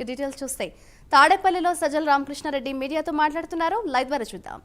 ఇక డీటెయిల్స్ చూస్తే తాడేపల్లిలో సజ్జల రామకృష్ణారెడ్డి మీడియాతో మాట్లాడుతున్నారు. లైవ్ ద్వారా చూద్దాం.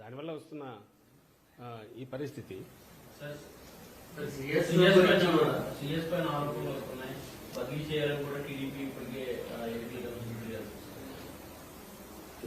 దానివల్ల వస్తున్న ఈ పరిస్థితి.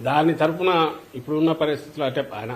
దాని తరపున ఇప్పుడున్న పరిస్థితులు అంటే ఆయన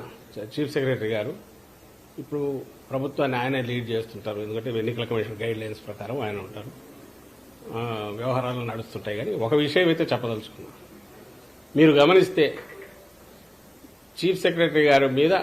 చీఫ్ సెక్రటరీ గారు ఇప్పుడు ప్రభుత్వాన్ని ఆయనే లీడ్ చేస్తుంటారు. ఎందుకంటే ఎన్నికల కమిషన్ గైడ్ లైన్స్ ప్రకారం ఆయన ఉంటారు. వ్యవహారాలు నడుస్తుంటాయి కానీ ఒక విషయం అయితే చెప్పదలుచుకున్నా. మీరు గమనిస్తే చీఫ్ సెక్రటరీ గారి మీద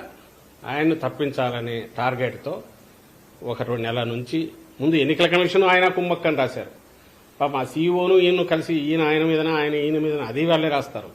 ఆయన్ను తప్పించాలనే టార్గెట్తో ఒక రెండు నెలల నుంచి ముందు ఎన్నికల కమిషన్ ఆయన కుమ్మక్కని రాశారు. పాప ఆ సీఈఓను ఈయన కలిసి ఈయన ఆయన మీదన ఆయన ఈయన మీదన అది వాళ్ళే రాస్తారు.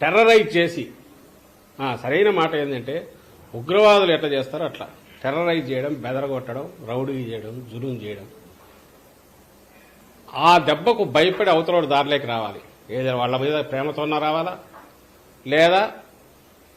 టెర్రరైజ్ చేసి సరైన మాట ఏంటంటే ఉగ్రవాదులు ఎట్లా చేస్తారో అట్లా. టెర్రరైజ్ చేయడం బెదరగొట్టడం రౌడీ చేయడం జులుం చేయడం. ఆ దెబ్బకు భయపడి అవతల దారిలోకి రావాలి. ఏదైనా వాళ్ళ మీద ప్రేమతోన్నా రావాలా? లేదా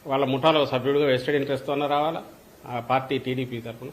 వాళ్ళ ముఠాలో సభ్యుడిగా వెస్టెడ్ ఇంట్రెస్ట్తోన్నా రావాలా? ఆ పార్టీ టీడీపీ తరఫున?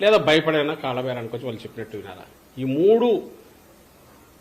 లేదా భయపడైనా కాళ్ళబేరానికి వచ్చి వాళ్ళు చెప్పినట్టు వినాలా? ఈ మూడు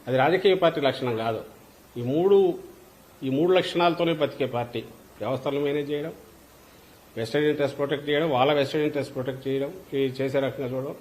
అది రాజకీయ పార్టీ లక్షణం కాదు. ఈ మూడు ఈ మూడు లక్షణాలతోనే బతికే పార్టీ. వ్యవస్థలను మేనేజ్ చేయడం వెస్టర్న్ ఇంట్రెస్ట్ ప్రొటెక్ట్ చేయడం వాళ్ళ వెస్టర్న్ ఇంట్రెస్ట్ ప్రొటెక్ట్ చేయడం ఈ చేసే రకంగా చూడడం.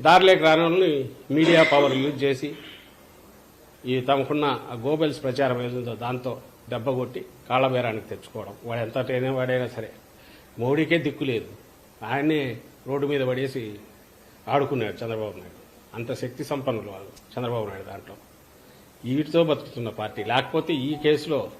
దారిలోకి రాని వాళ్ళని మీడియా పవర్ యూజ్ చేసి ఈ తమకున్న గోబెల్స్ ప్రచారం ఏదో దాంతో దెబ్బ కొట్టి కాళ్ళబేరానికి తెచ్చుకోవడం. వాడు ఎంతటైనా వాడైనా సరే మోడీకే దిక్కు లేదు. ఆయన్నే రోడ్డు మీద పడేసి ఆడుకున్నాడు చంద్రబాబు నాయుడు. అంత శక్తి సంపన్నులు వాళ్ళు చంద్రబాబు నాయుడు దాంట్లో. వీటితో బతుకుతున్న పార్టీ. లేకపోతే ఈ కేసులో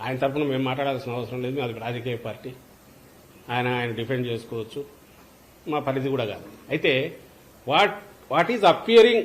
ఆయన తరఫున మేము మాట్లాడాల్సిన అవసరం లేదు. అది రాజకీయ పార్టీ. ఆయన ఆయన డిఫెండ్ చేసుకోవచ్చు. మా పరిధి కూడా కాదు. అయితే వాట్ వాట్ ఈజ్ అపియరింగ్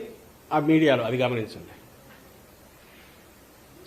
ఆ మీడియాలో? అది గమనించండి.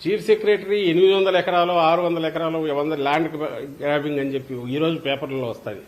చీఫ్ సెక్రటరీ ఎనిమిది వందల ఎకరాలు ఆరు వందల ఎకరాలు వంద ల్యాండ్ గ్రాబింగ్ అని చెప్పి ఈ రోజు పేపర్లలో వస్తుంది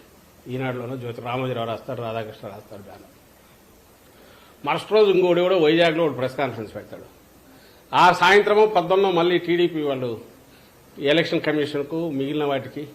ఈనాడులోనూ జ్యోతి రామోజీరావు రాస్తాడు రాధాకృష్ణ రాస్తాడు బ్యానర్. మరుసటి రోజు ఇంకోటి కూడా వైజాగ్లో ఒకటి ప్రెస్ కాన్ఫరెన్స్ పెడతాడు. ఆ సాయంత్రము పద్దెనిమిది మళ్ళీ టీడీపీ వాళ్ళు ఎలక్షన్ కమిషన్కు మిగిలిన వాటికి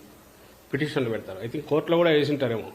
పిటిషన్లు పెడతారు. ఐ థింక్ కోర్టులో కూడా వేసింటారేమో.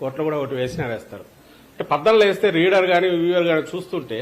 కోర్టులో కూడా ఒకటి వేసినా వేస్తారు. అంటే పద్దలు వేస్తే రీడర్ కానీ వ్యూవర్ కానీ చూస్తుంటే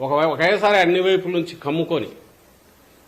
ఒక ఒకేసారి అన్ని వైపుల నుంచి కమ్ముకొని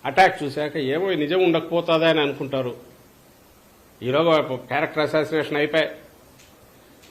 అటాక్ చూశాక ఏమో నిజం ఉండకపోతుందా అని అనుకుంటారు. ఈరోజు క్యారెక్టర్ అసాసినేషన్ అయిపోయి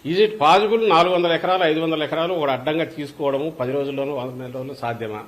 ఈజ్ ఇట్ పాసిబుల్ నాలుగు వందల ఎకరాలు ఐదు వందల ఎకరాలు ఒక అడ్డంగా తీసుకోవడము పది రోజుల్లోనూ వంద నెల రోజుల్లో సాధ్యమా?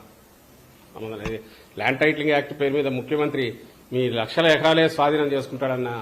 ల్యాండ్ టైటిలింగ్ యాక్ట్ పేరు మీద ముఖ్యమంత్రి మీ లక్షల ఎకరాలే స్వాధీనం చేసుకుంటాడన్న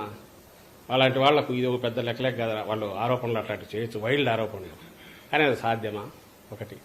అలాంటి వాళ్ళకు ఇది ఒక పెద్ద లెక్కలేక కదా వాళ్ళు ఆరోపణలు అట్లాంటివి చేయొచ్చు వైల్డ్ ఆరోపణలు. కానీ అది సాధ్యమా? ఒకటి.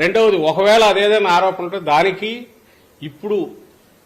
రెండవది ఒకవేళ అదేదైనా ఆరోపణ ఉంటే దానికి ఇప్పుడు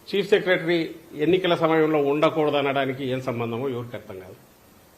చీఫ్ సెక్రటరీ ఎన్నికల సమయంలో ఉండకూడదు అనడానికి ఏం సంబంధమో ఎవరికి అర్థం కాదు.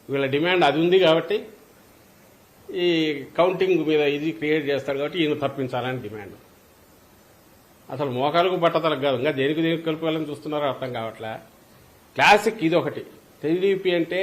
వీళ్ళ డిమాండ్ అది ఉంది కాబట్టి ఈ కౌంటింగ్ మీద ఇది క్రియేట్ చేస్తాడు కాబట్టి ఈయన తప్పించాలని డిమాండ్. అసలు మోకాలకు బట్టతలకు కాదు ఇంకా దేనికి దేనికి కలుపుకోవాలని చూస్తున్నారో అర్థం కావట్లే? క్లాసిక్ ఇది ఒకటి టీడీపీ అంటే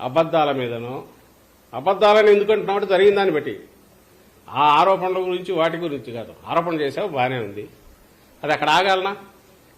అబద్దాల మీదనో అబద్దాలని ఎందుకంటున్నామంటే జరిగిన దాన్ని బట్టి. ఆ ఆరోపణల గురించి వాటి గురించి కాదు. ఆరోపణ చేసావు బాగానే ఉంది. అది అక్కడ ఆగాలనా?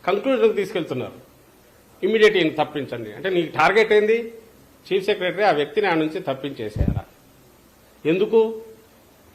కంక్లూజన్కి తీసుకెళ్తున్నారు. ఇమీడియట్ ఈయన తప్పించండి. అంటే నీకు టార్గెట్ ఏంది? చీఫ్ సెక్రటరీ ఆ వ్యక్తిని ఆ నుంచి తప్పించేసేయాలా ఎందుకు?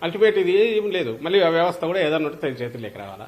అల్టిమేట్ ఇది ఏం లేదు. మళ్ళీ ఆ వ్యవస్థ కూడా ఏదన్నా ఉంటే తన చేతుల్లోకి రావాలా?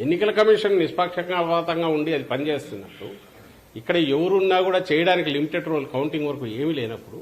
ఎన్నికల కమిషన్ నిష్పక్షపాతంగా ఉండి అది పనిచేస్తున్నట్టు ఇక్కడ ఎవరున్నా కూడా చేయడానికి లిమిటెడ్ రోల్ కౌంటింగ్ వరకు ఏమీ లేనప్పుడు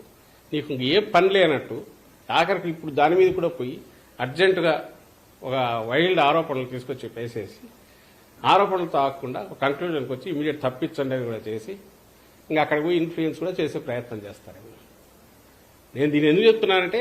నీకు ఏ పని లేనట్టు ఆఖరికి ఇప్పుడు దాని మీద కూడా పోయి అర్జెంటుగా ఒక వైల్డ్ ఆరోపణలు తీసుకొచ్చి వేసేసి ఆరోపణలతో ఆగకుండా కంక్లూజన్కి వచ్చి ఇమీడియట్ తప్పించండి అని కూడా చేసి ఇంకా అక్కడ పోయి ఇన్ఫ్లుయెన్స్ కూడా చేసే ప్రయత్నం చేస్తారు. నేను దీన్ని ఎందుకు చెప్తున్నానంటే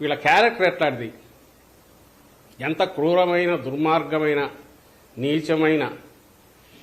వీళ్ళ క్యారెక్టర్ ఎట్లాంటిది? ఎంత క్రూరమైన దుర్మార్గమైన నీచమైన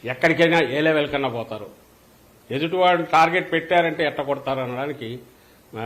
ఎక్కడికైనా ఏ లెవెల్ కన్నా పోతారు? ఎదుటివాడు టార్గెట్ పెట్టారంటే ఎట్ట కొడతారు అనడానికి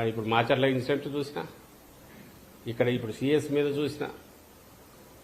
ఇప్పుడు మాచర్ల ఇన్సిడెంట్ చూసిన ఇక్కడ ఇప్పుడు సిఎస్ మీద చూసిన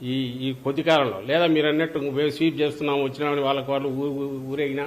ఈ ఈ కొద్ది కాలంలో లేదా మీరు అన్నట్టు మేము స్వీప్ చేస్తున్నాము వచ్చినామని వాళ్ళకి వాళ్ళు ఊ- ఊరేగినా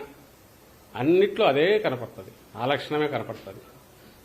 అన్నిట్లో అదే కనపడుతుంది. ఆ లక్షణమే కనపడుతుంది.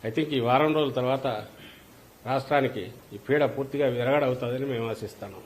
ఐ థింక్ ఈ వారం రోజుల తర్వాత రాష్ట్రానికి ఈ పీడ పూర్తిగా విరగడవుతుందని మేము ఆశిస్తాను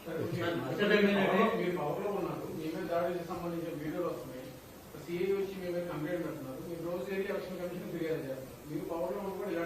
కంప్లైంట్ మీరు రోజు ఏరియా ఎలక్షన్ కమిషన్ ఫిర్యాదు చేస్తారు మీరు పవర్లో ఉన్నప్పుడు